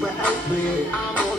Super ape bit. I'm